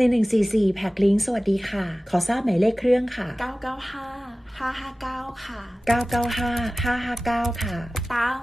1144แพ็คลิงก์สวัสดีค่ะ ขอทราบหมายเลขเครื่องค่ะ 995 559 ค่ะ 995 559 ค่ะ ตั้ม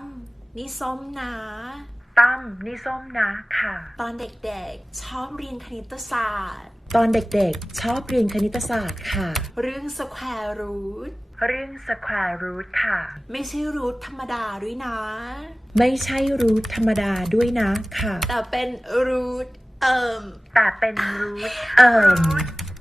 นี่ส้มนะตั้มนี่ส้มนะค่ะ ตอนเด็กๆ ชอบเรียนคณิตศาสตร์ ตอนเด็กๆ ชอบเรียนคณิตศาสตร์ค่ะ เรื่อง square root เรื่อง square root ค่ะ ไม่ใช่รูทธรรมดาด้วยนะ ไม่ใช่รูทธรรมดาด้วยนะค่ะ แต่เป็นรูท เอิ่มแต่เป็นรูทเอ่อ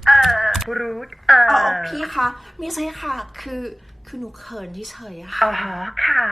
เอ่อรูทเอ่อ๋ออพี่คะไม่ใช่ค่ะ คือคือหนูเขินเฉยๆอะอ๋ค่ะอค่ะ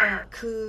เออคือ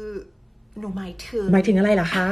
หนูหมายถึงหมายถึงอะไรเหรอคะ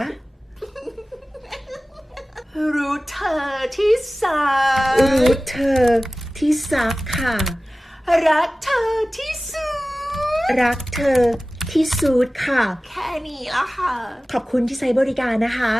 รูทเธอที่สามรูทเธอที่ซักค่ะ รักเธอที่สุด รักเธอที่สุดค่ะ แค่นี้ละค่ะ ขอบคุณที่ใช้บริการนะคะ